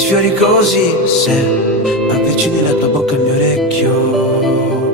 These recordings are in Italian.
sfiori così, se avvicini la tua bocca al mio orecchio,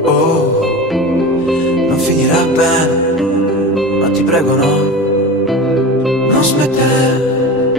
oh, non finirà bene, ma ti prego no, non smettere,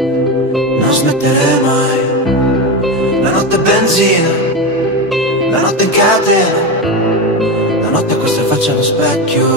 non smettere mai. La notte è benzina, la notte in catena, la notte questa faccia allo specchio,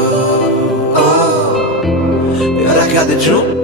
oh, e ora cade giù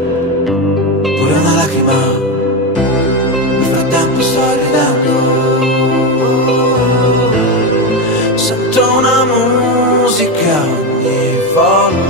Sento una musica ogni volta